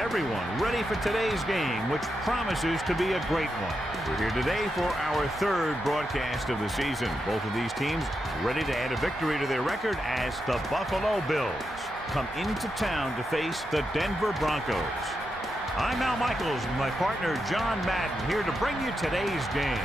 everyone ready for today's game, which promises to be a great one. We're here today for our third broadcast of the season. Both of these teams ready to add a victory to their record as the Buffalo Bills come into town to face the Denver Broncos. I'm Al Michaels my partner John Madden here to bring you today's game.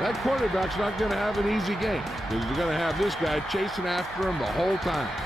That quarterback's not going to have an easy game because he's going to have this guy chasing after him the whole time.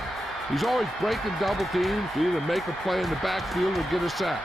He's always breaking double teams to either make a play in the backfield or get a sack.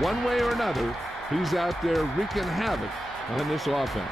One way or another, he's out there wreaking havoc on this offense.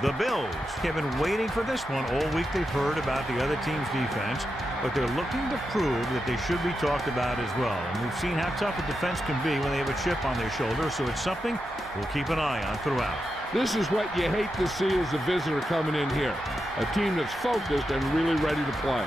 The Bills have been waiting for this one all week. They've heard about the other team's defense, but they're looking to prove that they should be talked about as well. And we've seen how tough a defense can be when they have a chip on their shoulder, so it's something we'll keep an eye on throughout. This is what you hate to see as a visitor coming in here. A team that's focused and really ready to play.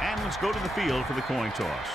And let's go to the field for the coin toss.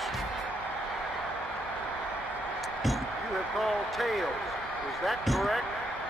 You have called tails. Is that correct?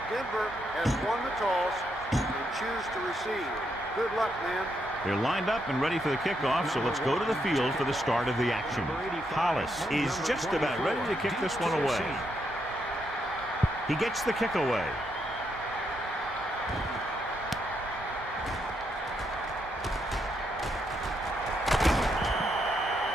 Denver has won the toss and choose to receive. Good luck, man. They're lined up and ready for the kickoff, so let's go to the field for the start of the action. Hollis is just about ready to kick this one away. He gets the kick away.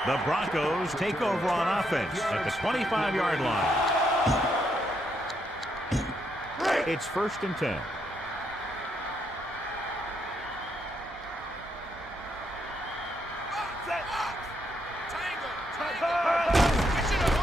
The Broncos take over on offense at the 25-yard line. It's first and 10.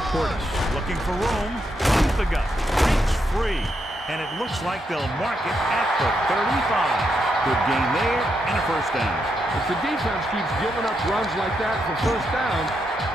Portis looking for room. Off the gut. Breaks free. And it looks like they'll mark it at the 35. Good game there and a first down. If the defense keeps giving up runs like that for first down,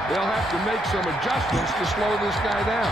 they'll have to make some adjustments to slow this guy down.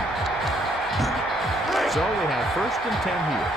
So they have first and 10 here.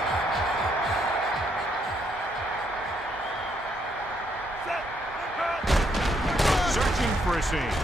Searching for a seam.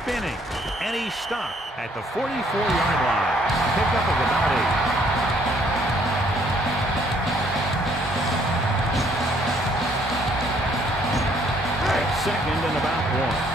Spinning. And he stopped at the 44-yard line. Pickup of about eight. Second and about one.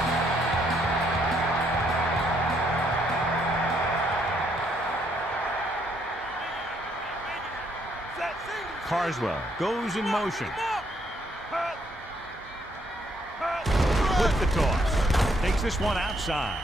Carswell goes in motion. With the toss. Takes this one outside.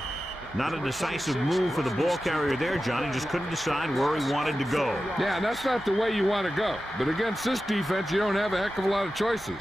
Not a decisive move for the ball carrier there, Johnny. Just couldn't decide where he wanted to go. Yeah, that's not the way you want to go. But against this defense, you don't have a heck of a lot of choices.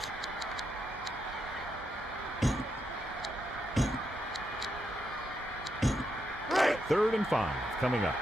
Third and five coming up.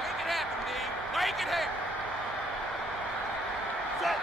Make it happen, Dean. Make it happen. Set.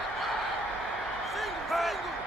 Single, single.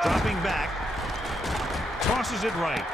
Dropping back. Tosses it right.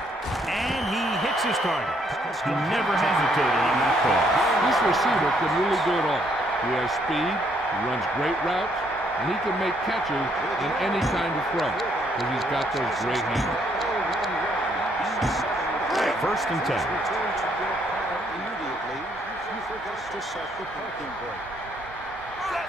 And he hits his target. He never hesitated on that call. This receiver can really do it all. He has speed, he runs great routes, and he can make catches in any kind of throw because he's got those great hands. First and ten.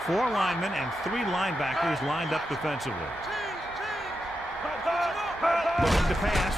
Four linemen and three linebackers lined up defensively. Looking to pass.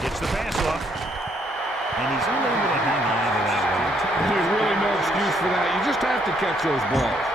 Gets the pass off. And he's unable to hang on to that one. There's really no excuse for that. You just have to catch those balls.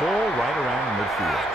Ball right around midfield.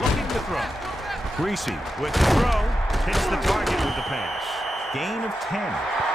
Looking throw. Griese with the throw. Hits the target with the pass. Gain of 10.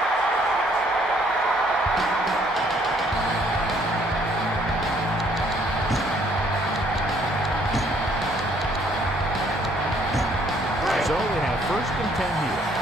So we have first and 10 here.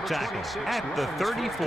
The tackle at the 34.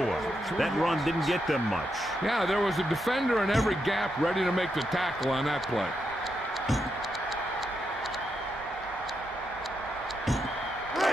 That run didn't get them much. Yeah, there was a defender in every gap ready to make the tackle on that play.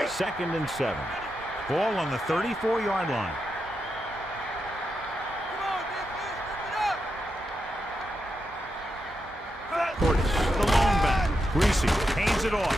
Second and seven. Ball on the 34-yard line. Come on, defense. Lift it up. Curtis, the lone back. Griese hands it off,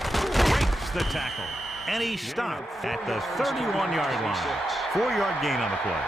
breaks the tackle, and he stopped at the 31-yard line. Four-yard gain on the play.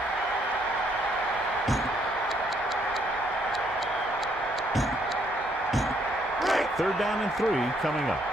Third down and three coming up.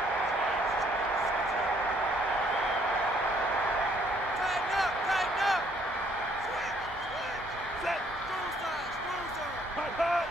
Tighten up, tighten up. Swing, swing. Set. Screw side, screw side.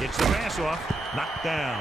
Gets the pass off, knocked down.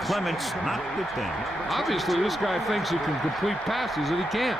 Clements knocked it down. Obviously, this guy thinks he can complete passes and he can't.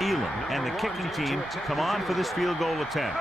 Elam and the kicking team come on for this field goal attempt.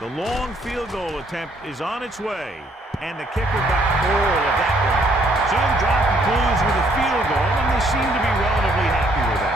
The long field goal attempt is on its way, and the kicker got all of that one. Some drive concludes with a field goal, and they seem to be relatively happy with that.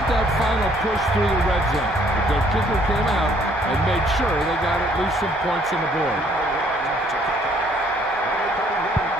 Get that final push through the red zone, but their kicker came out and made sure they got at least some points on the board.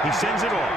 He sends it off.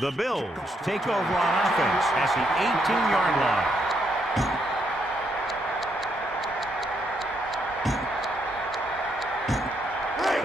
The Bills take over on offense at the 18-yard line.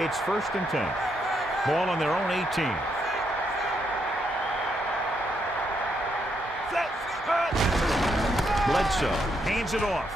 It's first and 10. Ball on their own 18. Bledsoe hands it off.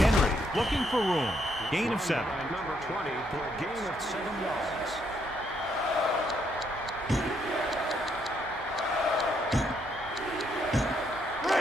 Henry looking for room. Gain of seven. Number 20 for a gain of seven yards.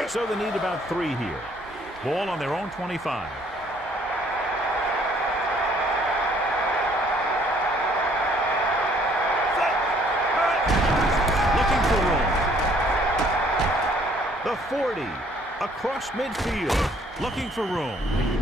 So they need about three here. Ball on their own 25. Looking for room. The 40. Across midfield. Looking for room.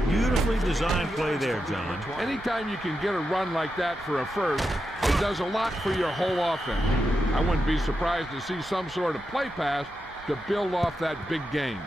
Beautifully designed play there, John. Anytime you can get a run like that for a first, it does a lot for your whole offense. I wouldn't be surprised to see some sort of play pass to build off that big gain.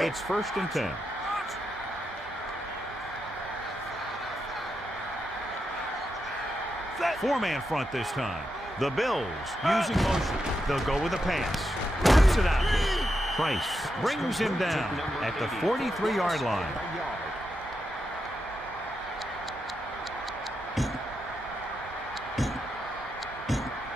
It's first and 10. Four-man front this time. The Bills using motion. They'll go with a pass. Puts it out. Price brings him down at the 43-yard line.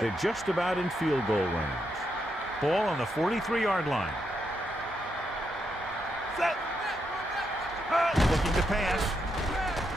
They're just about in field goal range. Ball on the 43-yard line. Looking to pass.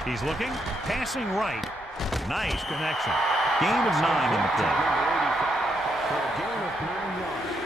He's looking. Passing right. Nice connection. Gain of nine in the play. Number 85 for a gain of nine yards.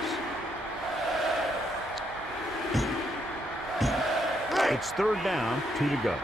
It's third down, two to go.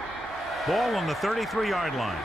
Ball on the 33-yard line.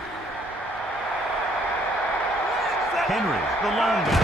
Henry, the lone guy.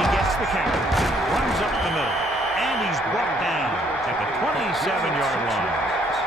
He gets the count, runs up the middle, and he's brought down at the 27-yard line.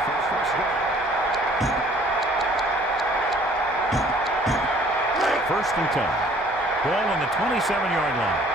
For a first down. First and 10. Ball on the 27-yard line.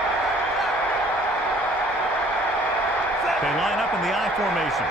They line up in the I formation.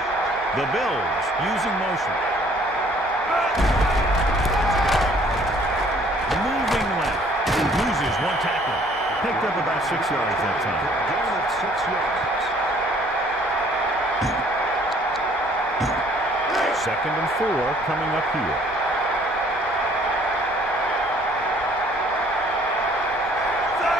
The Bills using motion. Moving left. Loses one tackle. Picked up about six yards that time. Gain of six yards. Second and four coming up here.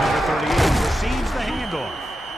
Number 38 receives the handoff.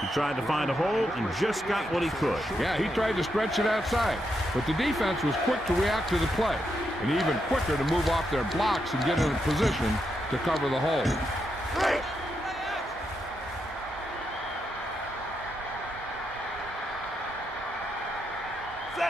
He tried to find a hole and just got what he could. Yeah, he tried to stretch it outside, but the defense was quick to react to the play, and even quicker to move off their blocks and get in a position to cover the hole.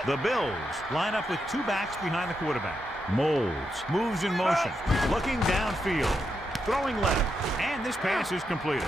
The Bills line up with two backs behind the quarterback. Moulds moves in motion, looking downfield, throwing left, and this pass is completed.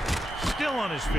Still on his feet,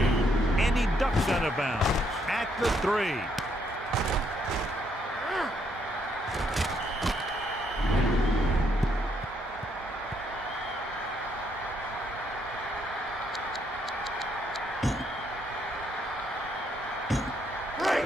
and he ducks out of bounds at the three.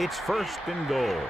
It's first and goal.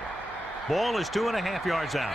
Ball is two and a half yards out.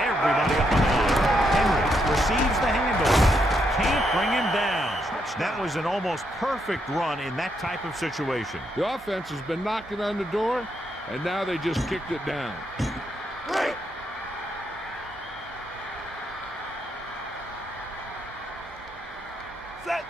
Everybody up on the line. Henry receives the handle. Can't bring him down. That was an almost perfect run in that type of situation. The offense has been knocking on the door, and now they just kicked it down. Set.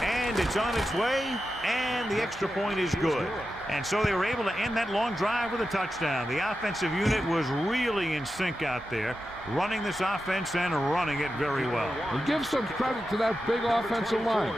And it's on its way, and the extra point is good. And so they were able to end that long drive with a touchdown. The offensive unit was really in sync out there, running this offense and running it very well. And give some credit to that big offensive line.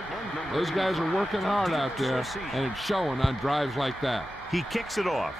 Those guys are working hard out there, and it's showing on drives like that. He kicks it off.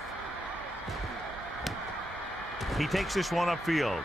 He takes this one upfield.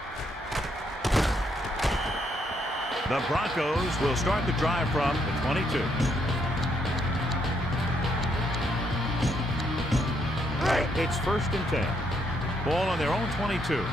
The Broncos will start the drive from the 22. It's first and 10. Ball on their own 22.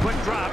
Quick drop.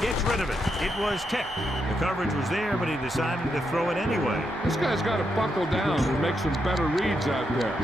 Gets rid of it. It was tipped. The coverage was there, but he decided to throw it anyway. This guy's got to buckle down and make some better reads out there.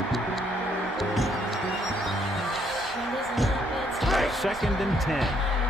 Second and 10.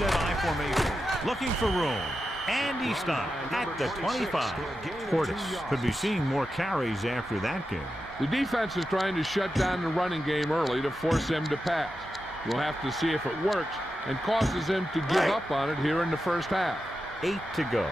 Offset I formation, looking for room. And he stopped at the 25. Portis could be seeing more carries after that game. The defense is trying to shut down the running game early to force him to pass. We'll have to see if it works and causes him to give up on it here in the first half. Eight to go.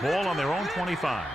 Ball on their own 25.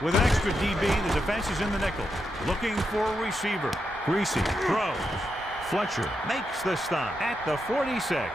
With an extra DB, the defense is in the nickel. Looking for a receiver. Griese throws. Fletcher makes the stop at the 46. Face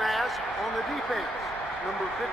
mask on the defense, number 59.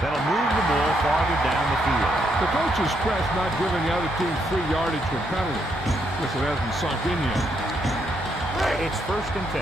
That'll move the ball farther down the field. The coach is stressed not giving the other team free yardage from penalties. Guess it hasn't sunk in yet. It's first and 10.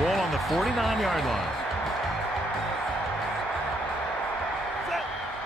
Ball on the 49-yard line.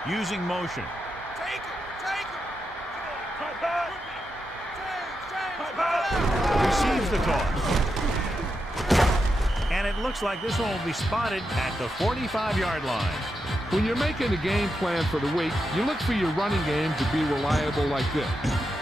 Using motion. Take him. Take him. James, James. Receives the toss. And it looks like this one will be spotted at the 45-yard line. When you're making a game plan for the week, you look for your running game to be reliable like this.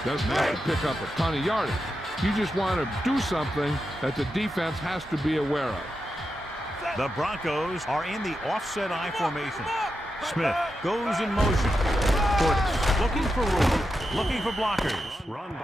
Doesn't have to pick up a ton of yardage. You just want to do something that the defense has to be aware of. The Broncos are in the offset I formation. Smith goes in motion. Portis looking for room, looking for blockers.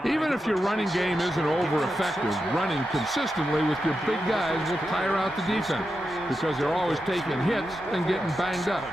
Even if your running game isn't over effective, running consistently with your big guys will tire out the defense because they're always taking hits and getting banged up.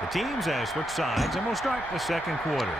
The teams have switched sides and will start the second quarter.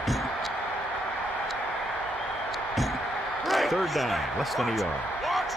Third down, less than a yard. Watch.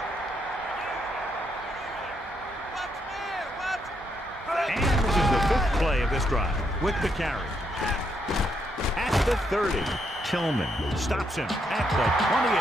Watch man. Watch. And this is the fifth play of this drive with the carry. At the 30, Tillman stops him at the 28.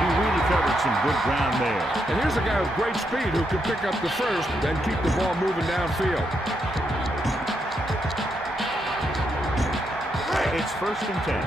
He really covered some good ground there. And here's a guy with great speed who can pick up the first and keep the ball moving downfield. It's first and 10.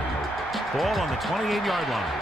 Ball on the 28-yard line.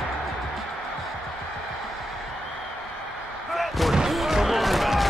Portis, the long back.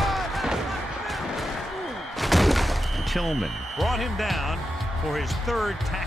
Tillman brought him down for his third tackle.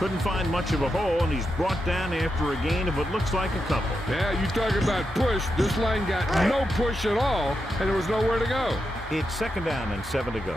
Couldn't find much of a hole, and he's brought down after a gain of what looks like a couple. Yeah, you talk about push. This line got no push at all, and there was nowhere to go. It's second down and seven to go.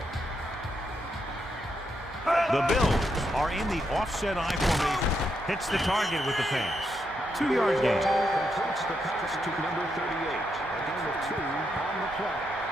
The Bills are in the offset I formation. Hits the target with the pass. Two-yard gain. Completes the pass to number 38. A gain of two on the play.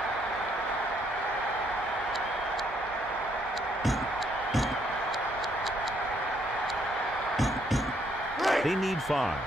They need five.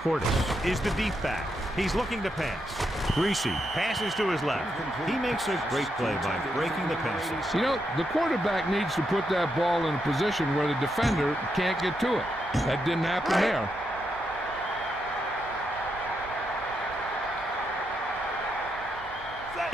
Portis is the deep back. He's looking to pass. Griese passes to his left. He makes a great play by breaking the passes. You know, the quarterback needs to put that ball in a position where the defender can't get to it. That didn't happen there.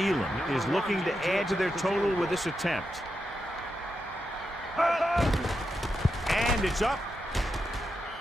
Elam is looking to add to their total with this attempt. And it's up.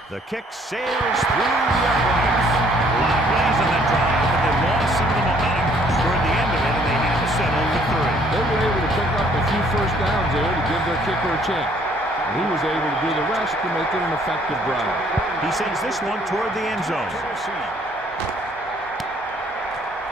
The kick sails through the uprights. A lot of plays on that drive, but they lost some of the momentum toward the end of it, and they had to settle for three. They were able to pick up a few first downs there to give their kicker a chance. And he was able to do the rest to make it an effective drive. He sends this one toward the end zone.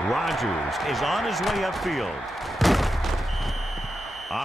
Rodgers is on his way upfield.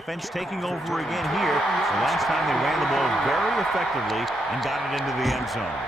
Offense taking over again here. The last time they ran the ball very effectively and got it into the end zone.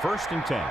First and 10.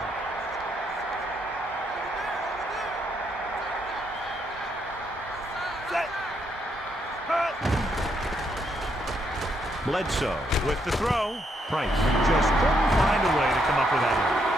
Bledsoe with the throw. Price just couldn't find a way to come up with that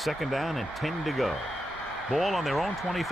second down and 10 to go. Ball on their own 25.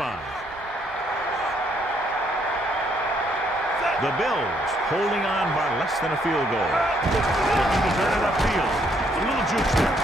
The Bills holding on by less than a field goal. Looking to turn it upfield. A little juice there.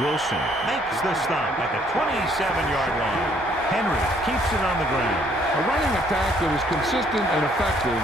Wilson makes the stop at the 27-yard line. Henry keeps it on the ground. A running attack that is consistent and effective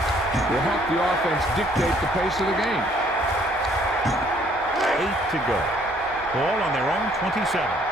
will help the offense dictate the pace of the game. Eight to go. Ball on their own 27.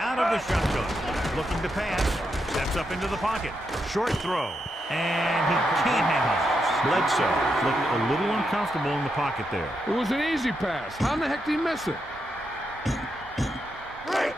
Out of the shotgun. Looking to pass. Steps up into the pocket. Short throw. And he can't hang on. Bledsoe looking a little uncomfortable in the pocket there. It was an easy pass. How in the heck did he miss it? Right.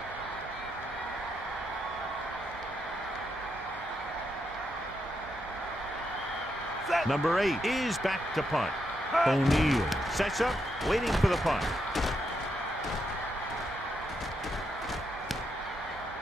Number eight is back to punt. O'Neal sets up, waiting for the punt.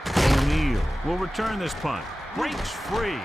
O'Neal will return this punt. Breaks free.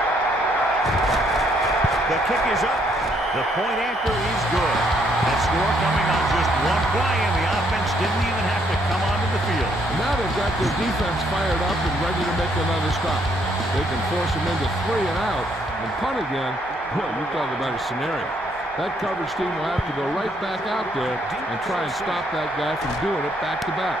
That coverage team will have to go right back out there and try and stop that guy from doing it back to back.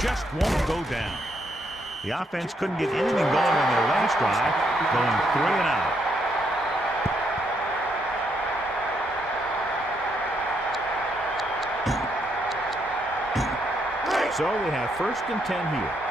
Just won't go down. The offense couldn't get anything going on their last drive, going three and out. So we have first and 10 here.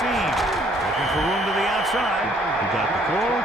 Seam. Looking for room to the outside. He got the pull.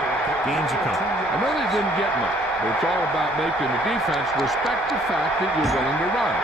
Gains a couple. I know they didn't get much, but it's all about making the defense respect the fact that you're willing to run.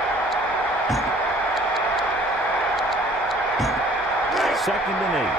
Second and eight.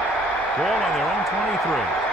Ball on their own 23.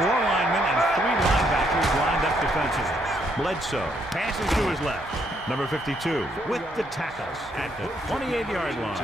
Four linemen and three linebackers lined up defensively. Bledsoe passes to his left. Number 52 with the tackles at the 28-yard line.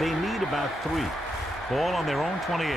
They need about three. Ball on their own 28.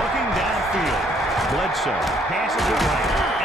Looking downfield. Bledsoe passes it right,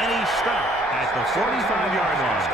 stop at the 45-yard line.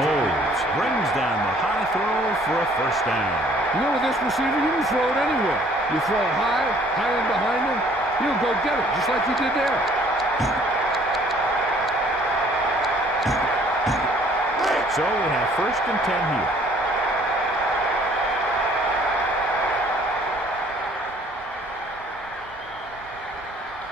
Moulds brings down the high throw for a first down. You know, with this receiver, you can throw it anywhere. You throw it high, high and behind him, he'll go get it, just like you did there. So we have first and 10 here.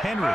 Henry,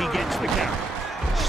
he gets the count.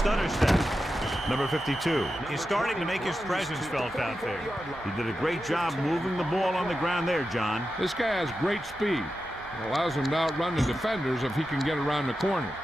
Stutter step. Number 52 is starting to make his presence felt out there. He did a great job moving the ball on the ground there, John. This guy has great speed. It allows him to outrun the defenders if he can get around the corner.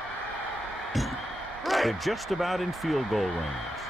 They're just about in field goal range.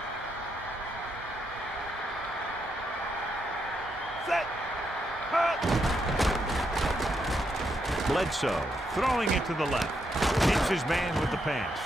Set. Cut. Bledsoe throwing it to the left. His man with the pass.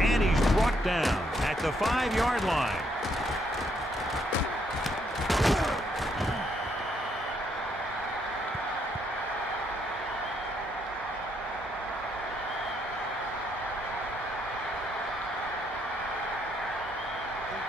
And he's brought down at the five-yard line.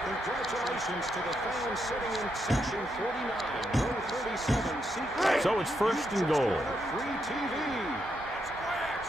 Congratulations to the fans sitting in section 49, row 37, seat So it's first and goal. Free TV. Scratch.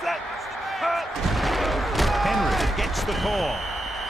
Set. Cut. Henry gets the call.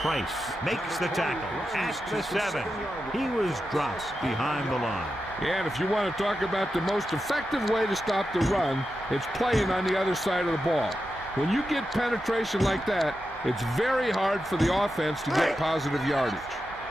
Price makes the tackle at the seven. He was dropped behind the line. Yeah, and if you want to talk about the most effective way to stop the run, it's playing on the other side of the ball. When you get penetration like that, it's very hard for the offense to get positive yardage.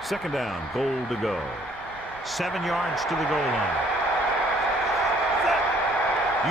Second down, goal to go. Seven yards to the goal line.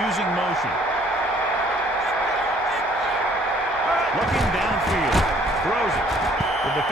Using motion.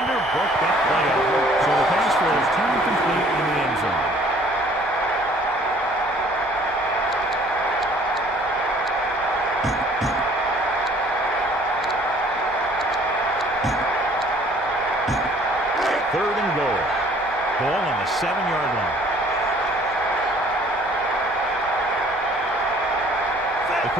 defender broke that play up. So the pass was 10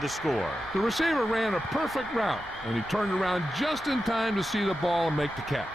the score. The receiver ran a perfect route, and he turned around just in time to see the ball and make the catch.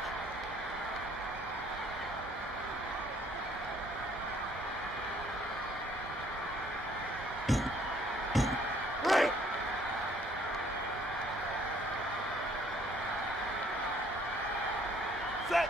Set.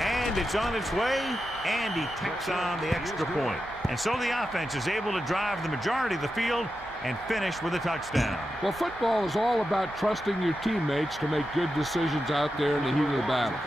And it's on its way, and he tacks on the extra point. And so the offense is able to drive the majority of the field and finish with a touchdown. Well, football is all about trusting your teammates to make good decisions out there in the heat of the battle.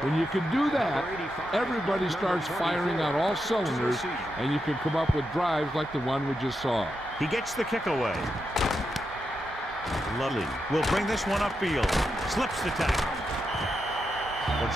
When you can do that, everybody starts firing on all cylinders, and you can come up with drives like the one we just saw. He gets the kick away. Ludley will bring this one upfield. Slips the tackle.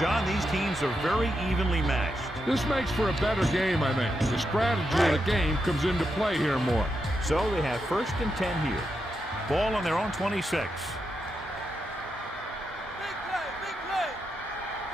Well, John, these teams are very evenly matched. This makes for a better game, I think. The strategy of the game comes into play here more. So they have first and 10 here. Ball on their own 26. Big play. Big play.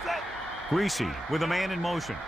Set. Griese with a man in motion.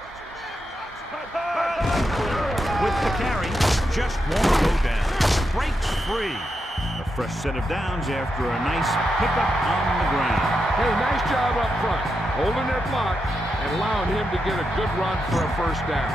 With the carry, just won't go down. Breaks free. A fresh set of downs after a nice pickup on the ground. Hey, nice job up front, holding their block and allowing him to get a good run for a first down.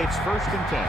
It's first and 10.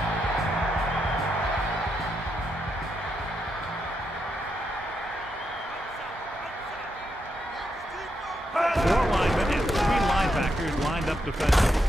Four linemen and three linebackers lined up defensively.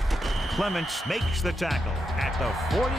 Clements makes the tackle at the 41,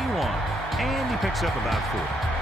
and he picks up about four.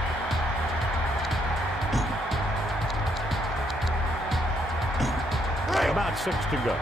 Six to go.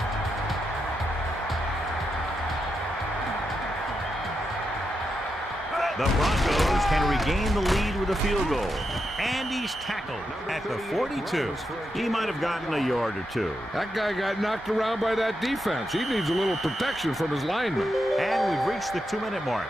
The Broncos can regain the lead with a field goal. And he's tackled at the 42. He might have gotten a yard or two. That guy got knocked around by that defense. He needs a little protection from his linemen. And we've reached the two-minute mark.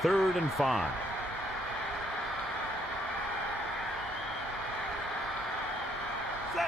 Third and five.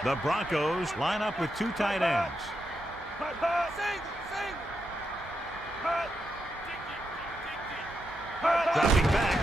The Broncos line up with two tight ends. Dropping back.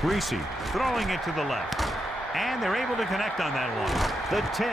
Griese throwing it to the left. And they're able to connect on that one. The 10.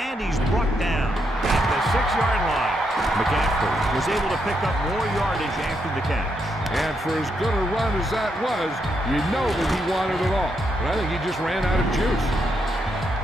And he's brought down at the six-yard line. McCaffrey was able to pick up more yardage after the catch. And for as good a run as that was, you know that he wanted it all. But I think he just ran out of juice.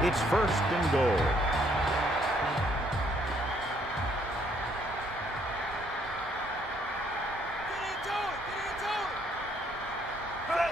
It's first and goal.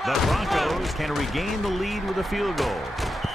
The Broncos can regain the lead with a field goal.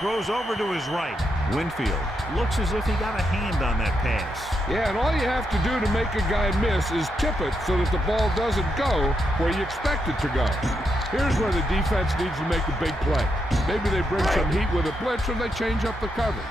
Throws over to his right. Winfield looks as if he got a hand on that pass. Yeah, and all you have to do to make a guy miss is tip it so that the ball doesn't go where you expect it to go. Here's where the defense needs to make a big play. Maybe they bring some heat with a blitz or they change up the coverage.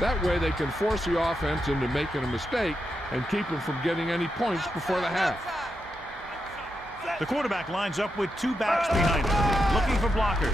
That way they can force the offense into making a mistake and keep them from getting any points before the half. The quarterback lines up with two backs behind him, looking for blockers.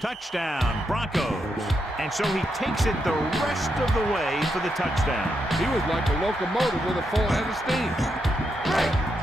Touchdown, Broncos. And so he takes it the rest of the way for the touchdown. He was like a locomotive with a full head of steam.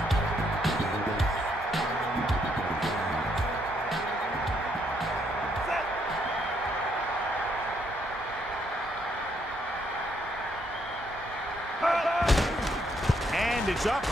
It's up.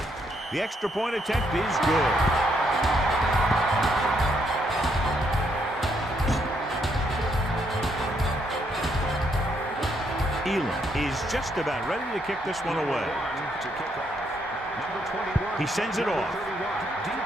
The extra point attempt is good. Elam is just about ready to kick this one away. To kick off. Number 21. He sends it off. 31. Deep.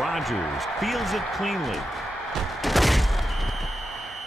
Rodgers fields it cleanly.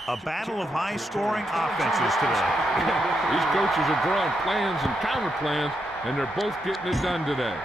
A battle of high-scoring offenses today. These coaches are drawing plans and counter plans, and they're both getting it done today.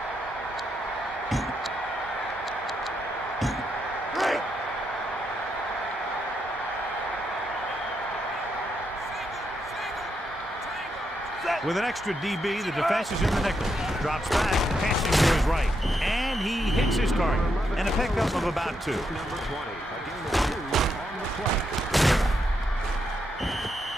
With an extra DB, the defense is in the nickel. Drops back, passing to his right. And he hits his target. And a pickup of about two. Number 20. A gain of two on the play.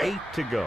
Eight to go.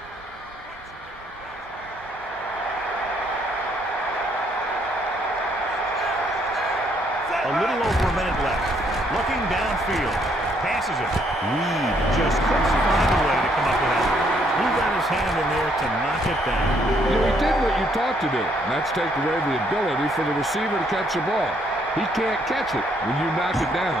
A little over a minute left. Looking downfield. Passes it. Reed just couldn't find a way to come up with that. He got his hand in there to knock it down. You know, he did what you taught to do, and that's take away the ability for the receiver to catch the ball. He can't catch it when you knock it down.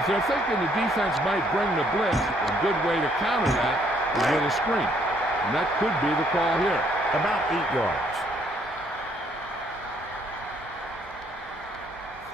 If they're thinking the defense might bring the blitz, a good way to counter that is with a screen. And that could be the call here. About eight yards.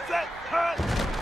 Set, cut.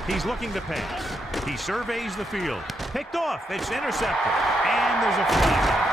He's looking to pass. He surveys the field. Picked off. It's intercepted. And there's a flag out.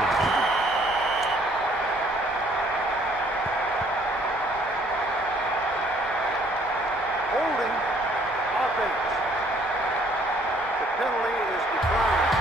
Holding offense. The penalty is declined.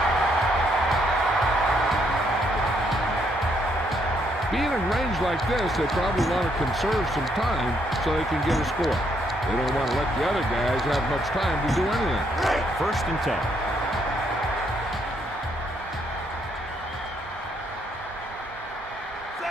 Being in range like this, they probably want to conserve some time so they can get a score. They don't want to let the other guys have much time to do anything. First and ten.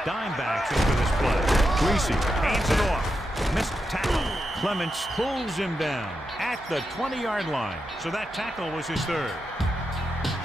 Dime backs into this play. Griese hands it off. Missed tackle. Clements pulls him down at the 20-yard line. So that tackle was his third.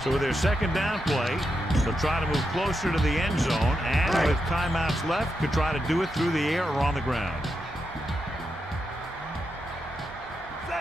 So with their second down play, they'll try to move closer to the end zone, and with timeouts left, could try to do it through the air or on the ground.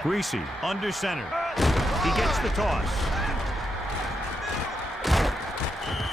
Griese under center. He gets the toss.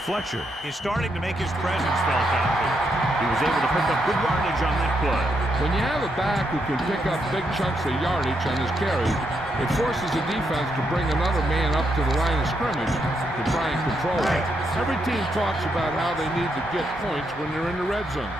Fletcher is starting to make his presence felt out. He was able to pick up good yardage on that play. When you have a back who can pick up big chunks of yardage on his carries, it forces the defense to bring another man up to the line of scrimmage to try and control it. Every team talks about how they need to get points when they're in the red zone.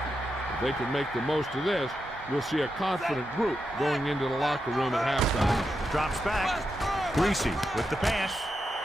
If they can make the most of this, you'll see a confident group going into the locker room at halftime. Drops back. Griese with the pass.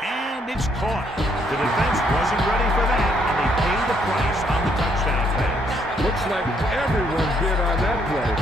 And it's caught. The defense wasn't ready for that, and they paid the price on the touchdown pass. Looks like everyone bid on that play.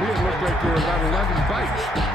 Me, it looked like there were about 11 bites.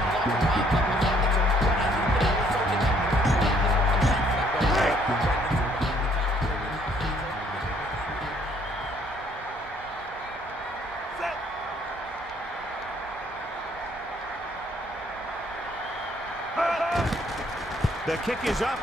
The kick is up,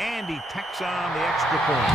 and he tacks on the extra point.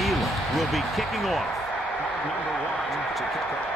Elam will be kicking off. Number one to kick off.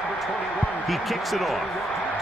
Number 21. He kicks it off.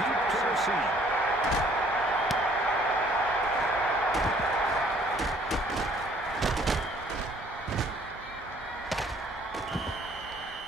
Deep to receive.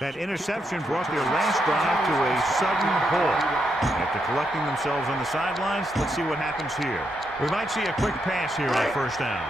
That interception brought their last drive to a sudden halt. After collecting themselves on the sidelines, let's see what happens here. We might see a quick pass here on first down.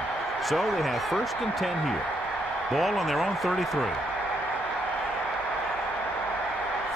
So they have first and 10 here. Ball on their own 33.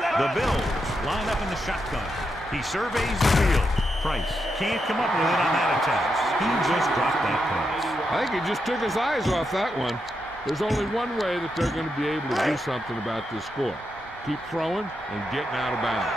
The Bills line up in the shotgun. He surveys the field. Price can't come up with it on that attempt. He just dropped that pass. I think he just took his eyes off that one. There's only one way that they're going to be able to do something about this score. Keep throwing and getting out of bounds.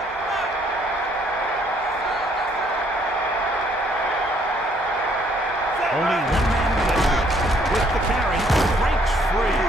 Only one man left. With the carry, breaks free.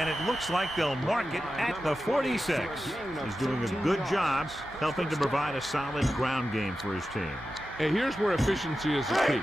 And it looks like they'll mark it at the 46. He's doing a good job helping to provide a solid ground game for his team. And here's where efficiency is the key.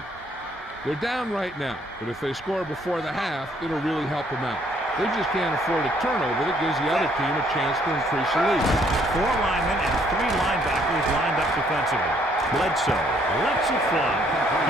They're down right now, but if they score before the half, it'll really help them out. They just can't afford a turnover that gives the other team a chance to increase the lead. Four linemen and three linebackers lined up defensively. Bledsoe lets it fly.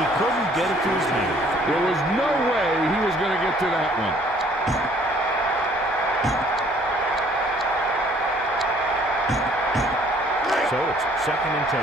He couldn't get it to his hand. There was no way he was going to get to that one. So it's second and 10.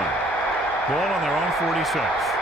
Ball on their own 46.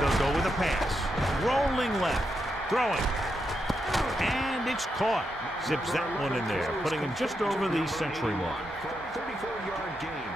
They'll go with a pass. Rolling left. Throwing. And it's caught. Zips that one in there, putting him just over the century mark. For 34-yard gain.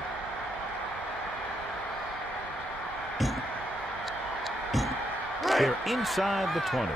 They're inside the 20.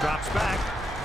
Drops back,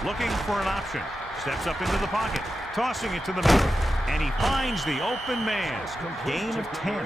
looking for an option. Steps up into the pocket, tossing it to the middle. And he finds the open man. Gain of 10.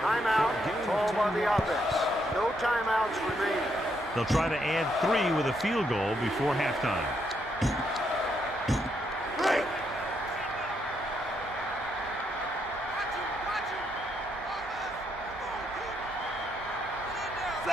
Timeout, call by the offense. No timeouts remaining. They'll try to add three with a field goal before halftime.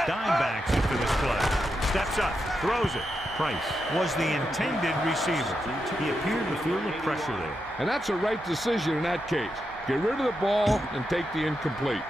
Dimebacks into this play. Steps up, throws it. Price was the intended receiver. He appeared to feel the pressure there. And that's a right decision in that case. Get rid of the ball and take the incomplete.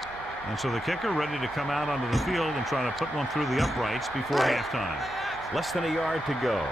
And so the kicker ready to come out onto the field and try to put one through the uprights before halftime. Less than a yard to go.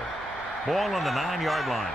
Ball on the nine-yard line.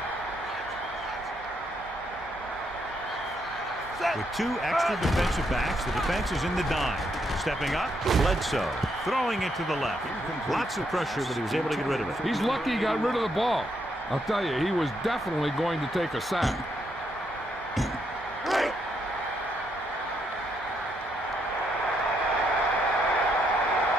With two extra defensive backs, the defense is in the dime. Stepping up, Bledsoe. Throwing it to the left. Lots of pressure, but he was able to get rid of it. He's lucky he got rid of the ball. I'll tell you, he was definitely going to take a sack.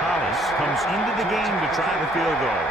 Hollis comes into the game to try the field goal.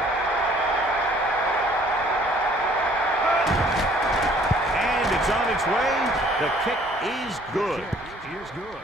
And it's on its way. The kick is good. Kick is good.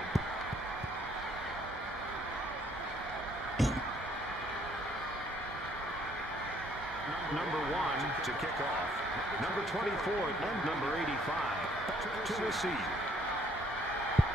Number one to kick off. Number 24 and number 85 to receive.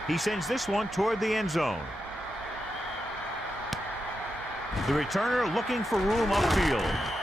He sends this one toward the end zone. The returner looking for room upfield.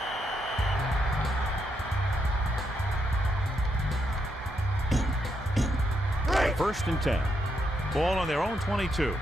First and 10. Ball on their own 22.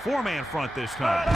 Four-man front this time.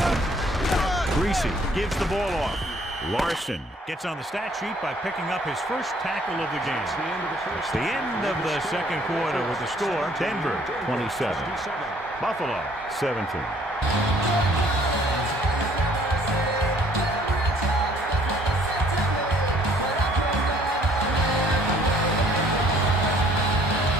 Griese gives the ball off. Larson gets on the stat sheet by picking up his first tackle of the game. It's the end of the first. The end of the second quarter with the score, Denver 27, Buffalo 17.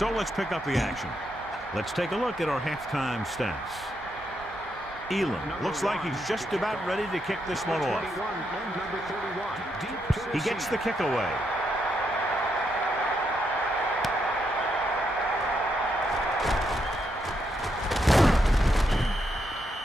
So let's pick up the action. Let's take a look at our halftime stats. Elam looks like he's just about ready to kick this one off. He gets the kick away.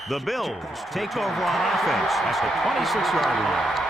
The Bills take over on offense at the 26-yard line.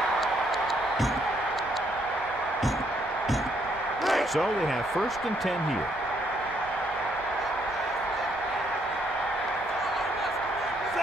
So they have first and 10 here.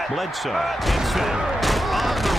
Bledsoe gets set on the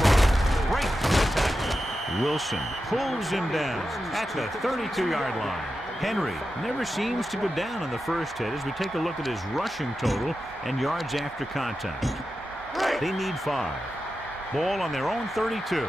run. Wilson pulls him down at the 32-yard line. Henry never seems to go down in the first hit as we take a look at his rushing total and yards after contact. They need five. Ball on their own 32.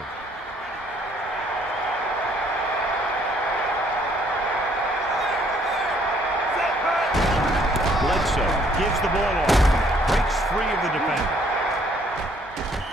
Bledsoe gives the ball off. Breaks free of the defender.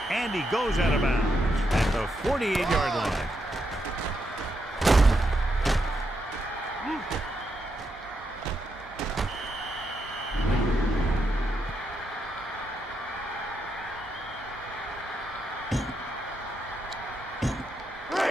And he goes out of bounds at the 48-yard line.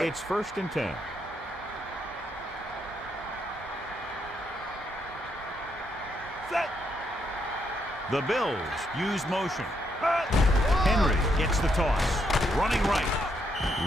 It's first and 10. Set. The Bills use motion. Henry gets the toss. Running right.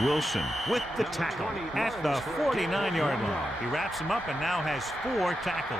Wilson with the tackle at the 49-yard line. He wraps him up and now has four tackles.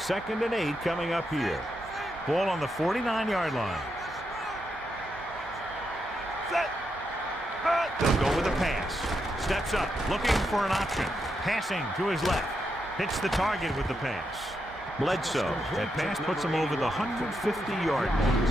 Second and eight coming up here. Ball on the 49-yard line. They'll go with a pass. Steps up, looking for an option. Passing to his left. Hits the target with the pass. Bledsoe. That pass puts him over the 150-yard mark.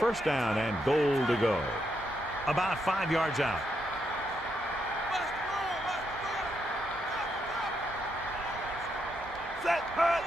First down and goal to go. About five yards out.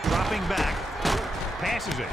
Dropping back. Passes it.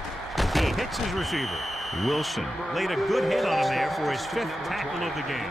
He hits his receiver. Wilson laid a good hit on him there for his fifth tackle of the game.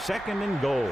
Second and goal.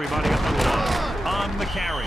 Everybody up the line. On the carry.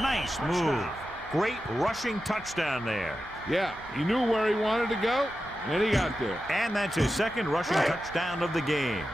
Nice move. Great rushing touchdown there. Yeah, he knew where he wanted to go, and he got there. And that's his second rushing touchdown of the game.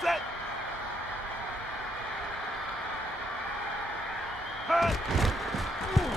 Set.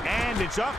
And it's up,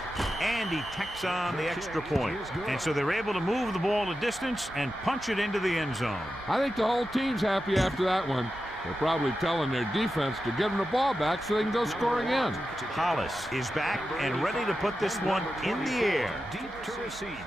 and he tacks on the extra point. And so they're able to move the ball a distance and punch it into the end zone. I think the whole team's happy after that one. They're probably telling their defense to give them the ball back so they can go score again. Hollis is back and ready to put this one in the air. Deep to receive.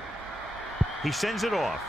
He sends it off.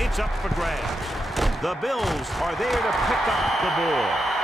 It's up for grabs. The Bills are there to pick up the ball.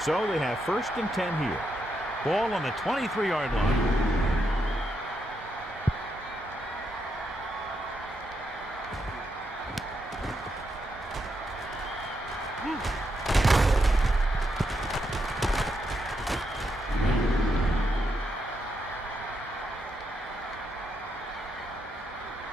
So they have first and 10 here. Ball on the 23-yard line.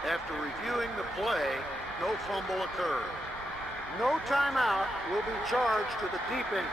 After reviewing the play, no fumble occurred. No timeout will be charged to the deep end.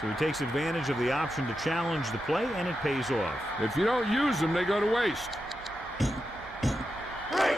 So he takes advantage of the option to challenge the play, and it pays off. If you don't use them, they go to waste.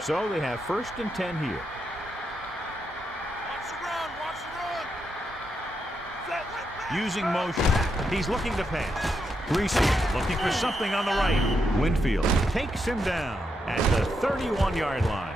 So they have first and 10 here. Watch the run. Watch the run. Set. Using motion. He's looking to pass. Griese looking for something on the right. Winfield takes him down. at the 31-yard line.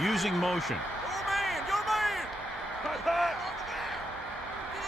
Using motion. Your man, your man. Get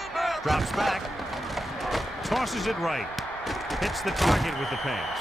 in there, Drops back. Tosses it right. Hits the target with the pass.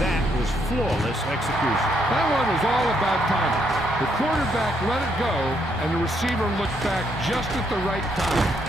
That was flawless execution. That one was all about timing. The quarterback let it go, and the receiver looked back just at the right time.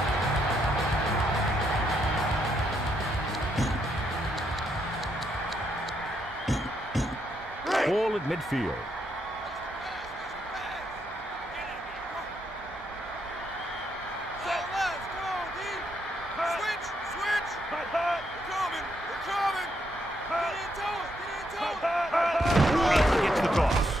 The toss.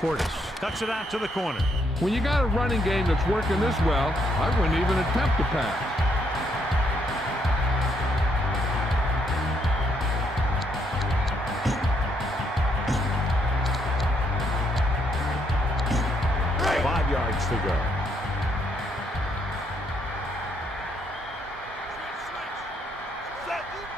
Portis cuts it out to the corner. When you got a running game that's working this well, I wouldn't even attempt to pass.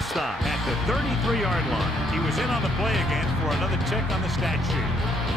Stop at the 33-yard line. He was in on the play again for another check on the stat sheet.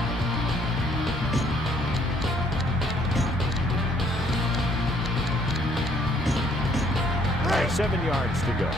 Seven yards to go.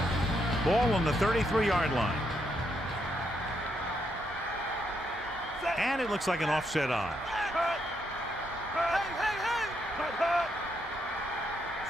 Ball on the 33-yard line. And it looks like an offset on.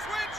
Switch,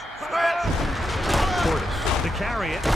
to carry it.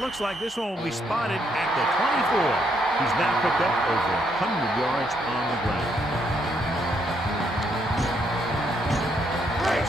And looks like this one will be spotted at the 24. He's now picked up over 100 yards on the ground.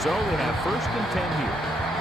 So they have first and 10 here.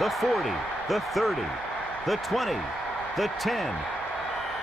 The 40. The 30. The 20. The 10.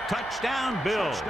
Touchdown Bills.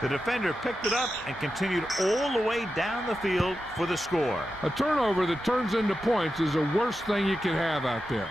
The defender picked it up and continued all the way down the field for the score. A turnover that turns into points is the worst thing you can have out there.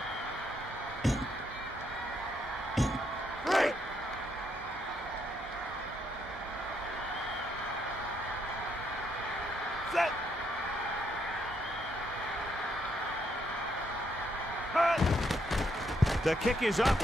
The kick is up,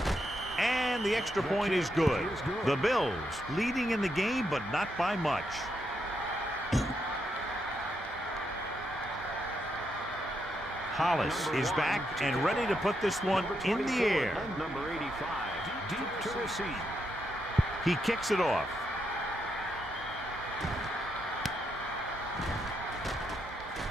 and the extra point is good. The Bills leading in the game, but not by much. Hollis is back and ready to put this one in the air. Number 85, deep to receive. He kicks it off.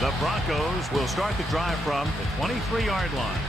The Broncos will start the drive from the 23-yard line.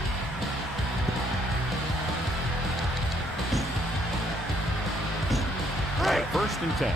First and 10.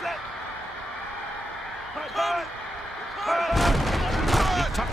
Set. Cut.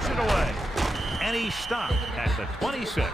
It away. And he stopped at the 26.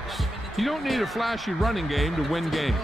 You don't need a flashy running game to win games.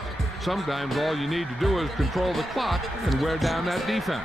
Sometimes all you need to do is control the clock and wear down that defense.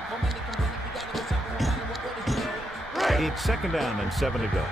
It's second down and seven to go.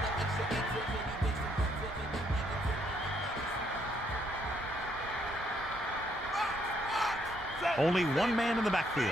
Only one man in the backfield.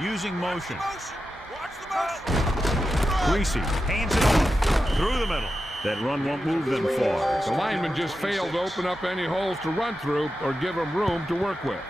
Using motion. Motion. Motion. Griese hands it off. Through the middle. That run won't move them far. The lineman just failed to open up any holes to run through or give them room to work with.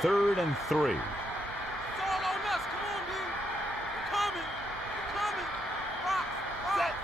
Third and three. It's all on us. Come on, dude. We're coming. We're coming. Box. Box.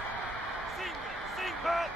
Single. Single.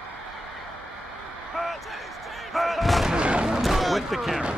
Change. Change. with the carry.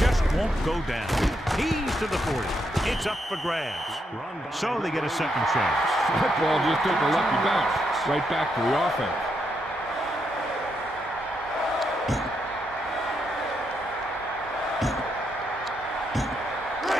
Just won't go down. He's to the 40. It's up for grabs. So they get a second chance. That ball just took a lucky bounce right back to the offense.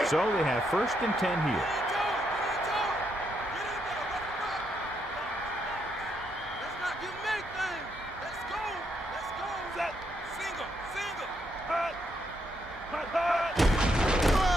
So they have first and 10 here.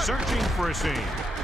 Searching for a seam.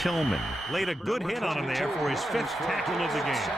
Tillman laid a good hit on him there for his fifth tackle of the game.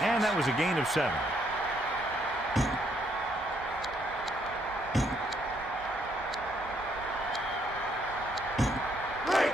And that was a gain of seven.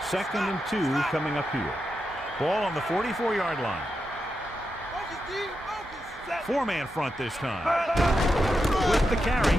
Second and two coming up here. Ball on the 44-yard line. Four-man front this time. With the carry.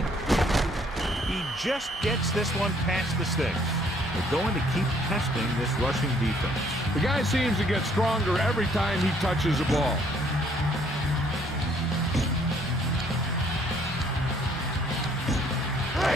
He just gets this one past the sticks. They're going to keep testing this rushing defense. The guy seems to get stronger every time he touches the ball.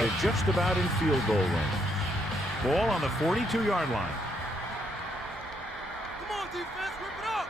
They're just about in field goal range. Ball on the 42-yard line. Come on, defense. Whip it up.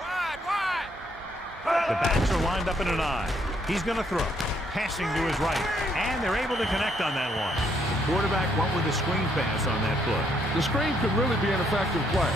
Wide. Wide. The backs are lined up in an eye. He's going to throw. Passing to his right. And they're able to connect on that one. The quarterback went with a screen pass on that play. The screen could really be an effective play.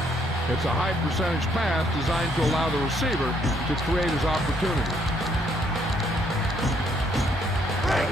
It's a high percentage pass designed to allow the receiver to create his opportunity.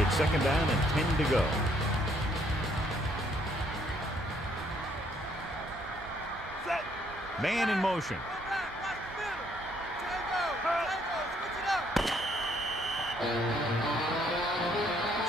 It's second down and 10 to go. Set. Man in motion. Go back. Watch. Tango. Tango. Switch it up.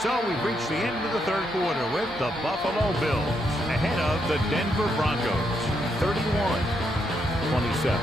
So we've reached the end of the third quarter with the Buffalo Bills ahead of the Denver Broncos 31-27.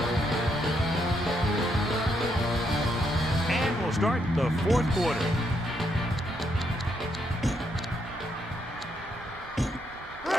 And we'll start the fourth quarter.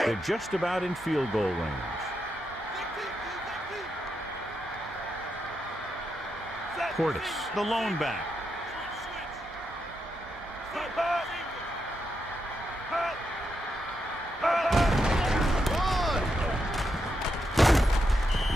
They're just about in field goal range. Portis, the lone back. Switch. Switch. Single. Hut.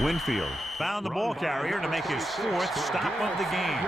Winfield found the ball carrier to make his fourth stop of the game.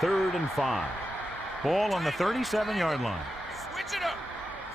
Third and five. Ball on the 37-yard line. Switch it up.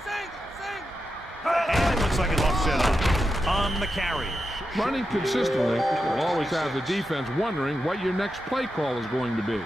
Single. Single. And it looks like it looks set up on the carry. Running consistently will always have the defense wondering what your next play call is going to be.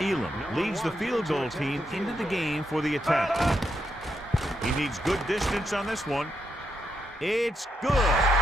Elam leads the field goal team into the game for the attack. He needs good distance on this one. It's good.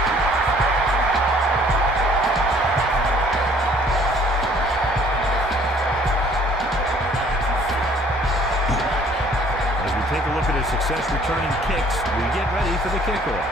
Success returning kicks, we get ready for the kickoff.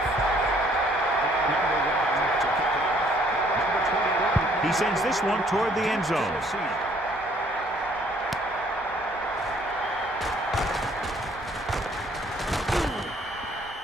He sends this one toward the end zone.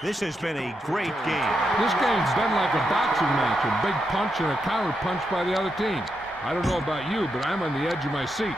This has been a great game. This game's been like a boxing match, a big punch and a counter punch by the other team. I don't know about you, but I'm on the edge of my seat.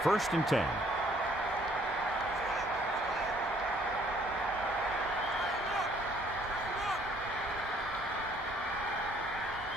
First and 10.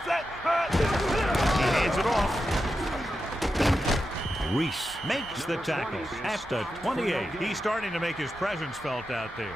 Set. Hut. He hands it off. Reese makes the tackle at the 28. He's starting to make his presence felt out there.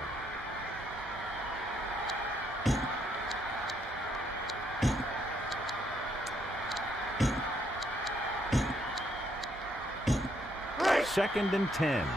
Second and 10.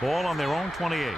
Ball on their own 28.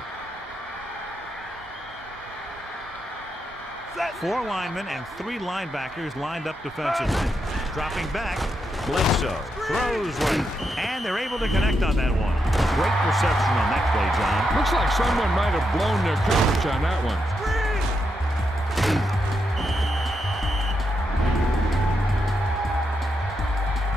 Four linemen and three linebackers lined up defensively. Dropping back, Bledsoe throws right, and they're able to connect on that one. Great reception on that play, John. Looks like someone might have blown their coverage on that one.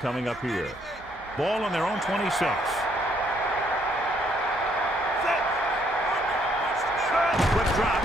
Coming up here. Ball on their own 26. Quick drop.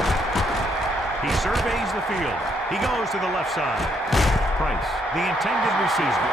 He surveys the field. He goes to the left side. Price, the intended receiver.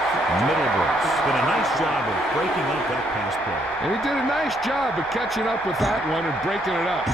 Middlebrooks did a nice job of breaking up that pass play. And he did a nice job of catching up with that one and breaking it up.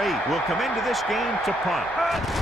Eight will come into this game to punt.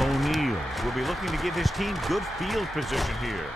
O'Neal will be looking to give his team good field position here.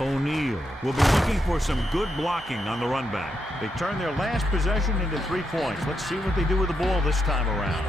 O'Neal will be looking for some good blocking on the run back. They turn their last possession into three points. Let's see what they do with the ball this time around.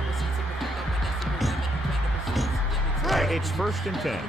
It's first and ten.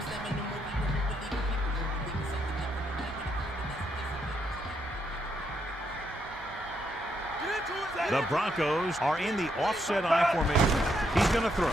The Broncos are in the offset I formation. He's going to throw.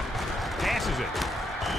Passes it.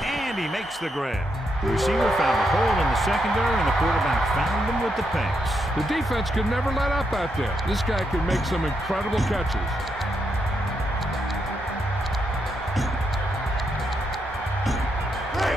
And he makes the grab. The receiver found a hole in the secondary, and the quarterback found him with the pass. The defense could never let up out there. This guy can make some incredible catches.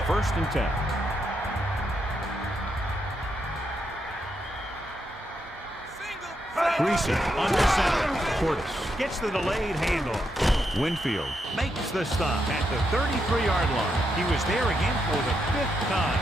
First and ten. Griese under center. Portis gets the delayed handoff. Winfield makes the stop at the 33-yard line. He was there again for the fifth time.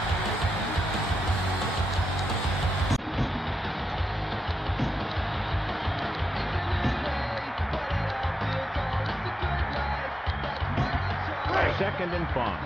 Second and five.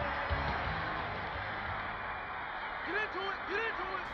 Get into it, get into it.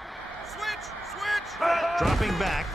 Switch, switch. Dropping back.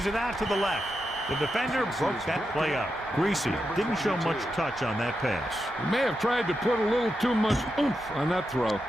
Passes it out to the left. The defender broke that play up. Griese didn't show much touch on that pass. He may have tried to put a little too much oomph on that throw.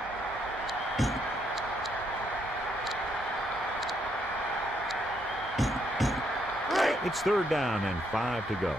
It's third down and five to go.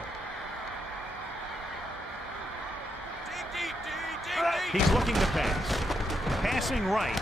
Dig deep, dig, dig deep. He's looking to pass. Passing right.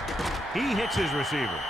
He hits his receiver.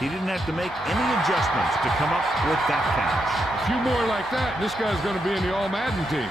He didn't have to make any adjustments to come up with that catch. A few more like that, this guy's going to be in the All-Madden team.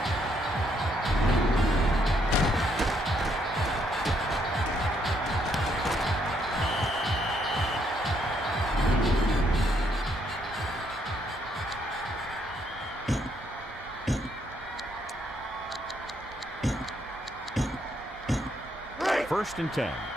First and 10.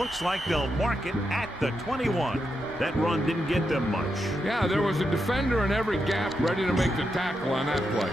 Looks like they'll mark it at the 21. That run didn't get them much. Yeah, there was a defender in every gap ready to make the tackle on that play.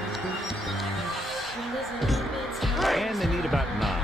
And they need about nine.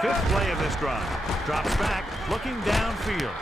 Fifth play of this drive. Drops back, looking downfield.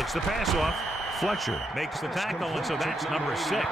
It's the pass off. Fletcher makes the tackle, and so that's number six.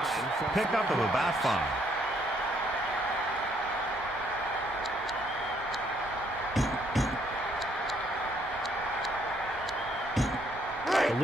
Pickup of about five.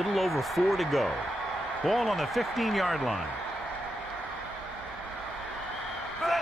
little over four to go. Ball on the 15-yard line.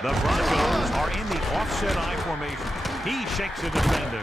The Broncos are in the offset I formation. He shakes the defender.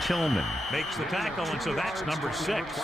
Tillman makes the tackle, and so that's number six.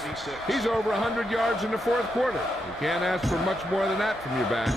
He's over 100 yards in the fourth quarter. You can't ask for much more than that from your back.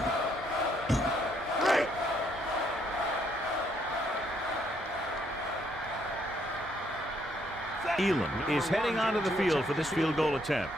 Elam is heading onto the field for this field goal attempt.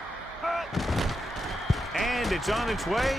And it's on its way.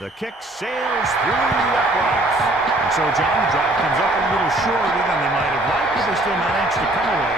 The kick sails through the uprights. And so, John, the drive comes up a little shorter than they might have liked, but they still managed to come away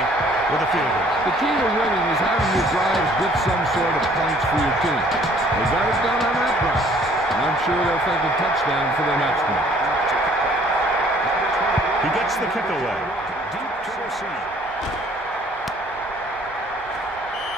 with a field goal. The key to winning is having your drives get some sort of points for your team. They got it done on that drive. And I'm sure they're a touchdown for the next one. He gets the kick away. Deep to receive.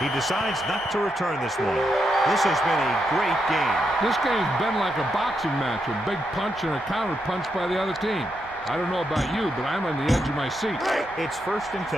He decides not to return this one. This has been a great game. This game's been like a boxing match, a big punch and a counter punch by the other team. I don't know about you, but I'm on the edge of my seat. It's first and 10.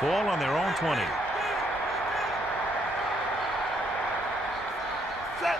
Ball on their own 20.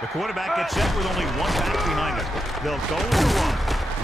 The quarterback gets set with only one back behind him. They'll go with the run.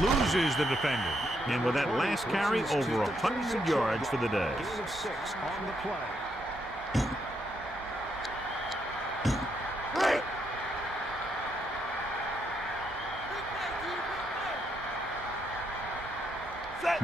Loses the defender. And with that last carry, over 100 yards for the day. Gain of six on the play.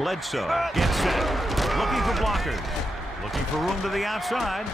Bledsoe gets set. Looking for blockers. Looking for room to the outside.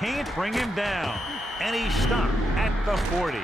Can't bring him down. And he's stopped at the 40.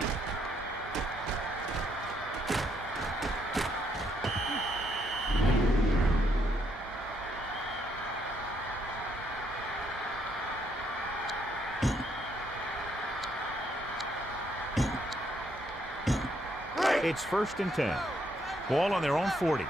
It's first and 10. Ball on their own 40.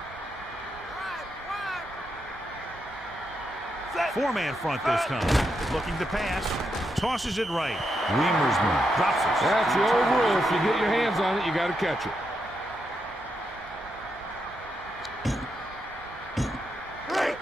Four-man front this time. Looking to pass. Tosses it right. Riemersma drops it. That's the old rule. If you get your hands on it, you got to catch it.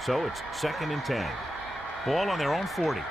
So it's second and 10. Ball on their own 40.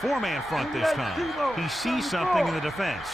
Four-man front this time. He sees something in the defense.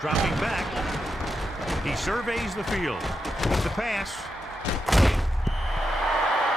Dropping back. He surveys the field. With the pass.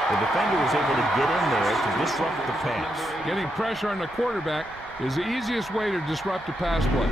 The defender was able to get in there to disrupt the pass. Getting pressure on the quarterback is the easiest way to disrupt a pass play.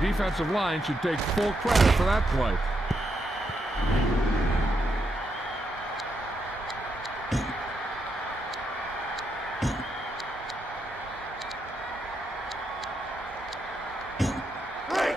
The defensive line should take full credit for that play.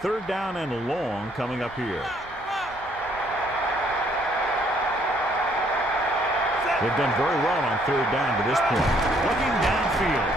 Third down and long coming up here. They've done very well on third down to this point. Looking downfield.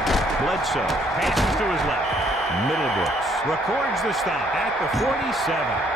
Bledsoe passes to his left. Middlebrooks records the stop at the 47.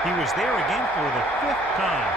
He was there again for the fifth time.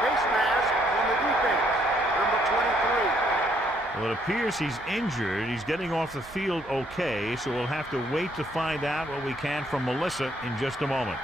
Face mask on the defense, number 23. Well, it appears he's injured. He's getting off the field okay, so we'll have to wait to find out what we can from Melissa in just a moment.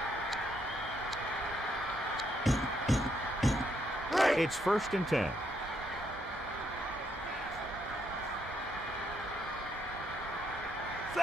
It's first and 10.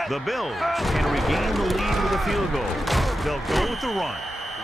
The Bills can regain the lead with a field goal. They'll go with the run.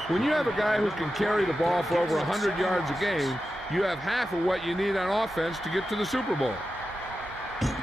When you have a guy who can carry the ball for over 100 yards a game, you have half of what you need on offense to get to the Super Bowl.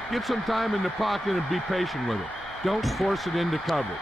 Get some time in the pocket and be patient with it. Don't force it into coverage.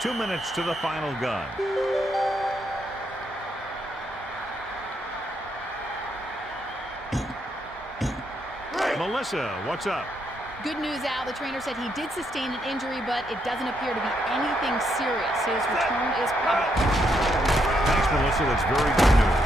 Two minutes to the final gun. Melissa, what's up? Good news, Al. The trainer said he did sustain an injury, but it doesn't appear to be anything serious. His return is probable. Thanks, Melissa. That's very good news.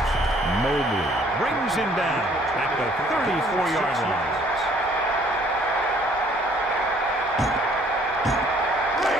Mobley brings him down at the 34-yard line.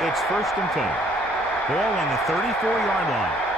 It's first and 10. Ball on the 34-yard line.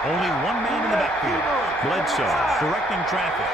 Only one man in the backfield. Bledsoe directing traffic.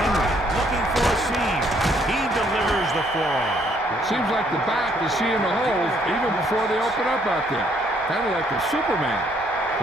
Henry looking for a seam. He delivers the forearm. Seems like the back is seeing the holes even before they open up out there. Kind of like a Superman.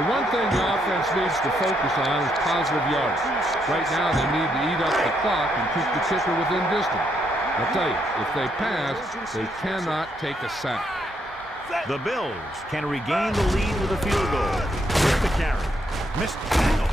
The one thing the offense needs to focus on is positive yards. Right now, they need to eat up the clock and keep the kicker within distance. I'll tell you, if they pass, they cannot take a sack. The Bills can regain the lead with a field goal. With the carry. Missed tackle.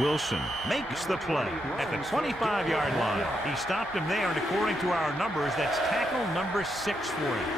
Wilson makes the play at the 25-yard line. He stopped him there, and according to our numbers, that's tackle number six for him.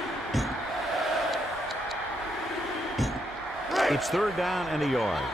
It's third down and a yard.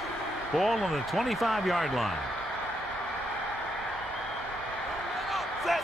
Ball on the 25-yard line.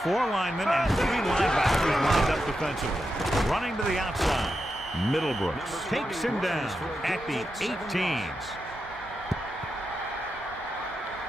Four linemen and three linebackers lined up defensively. Running to the outside. Middlebrooks takes him down at the 18s.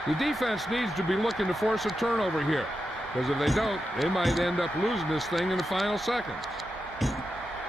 The defense needs to be looking to force a turnover here. Because if they don't, they might end up losing this thing in the final seconds.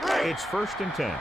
It's first and 10.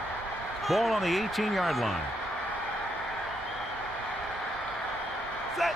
Ball on the 18-yard line.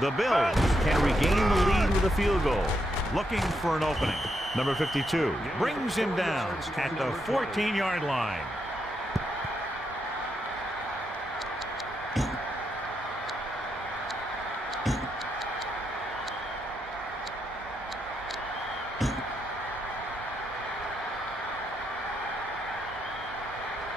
The Bills can regain the lead with a field goal. Looking for an opening. Number 52 brings him down at the 14-yard line.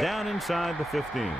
Down inside the 15.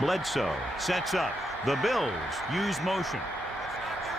Bledsoe sets up. The Bills use motion.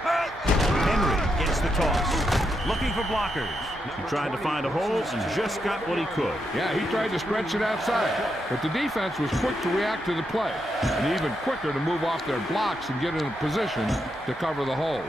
Henry gets the toss. Looking for blockers. He tried to find a hole and just got what he could. Yeah, he tried to stretch it outside, but the defense was quick to react to the play, and even quicker to move off their blocks and get in a position to cover the hole.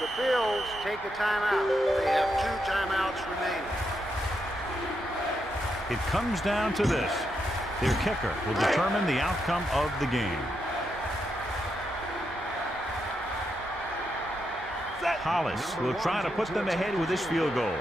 The Bills take a timeout. They have two timeouts remaining. It comes down to this. Their kicker will determine the outcome of the game. Hollis will try to put them ahead with this field goal.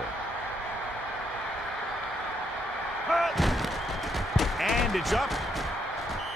And it's up.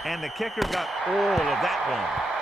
And the kicker got all of that one.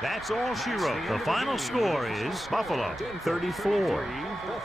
That's all she wrote. The final score is Buffalo 34,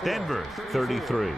Denver 33.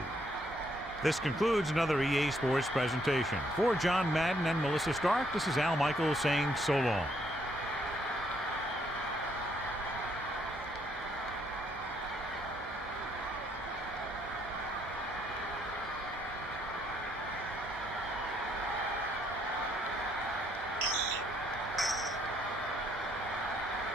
This concludes another EA Sports presentation. For John Madden and Melissa Stark, this is Al Michaels saying so long.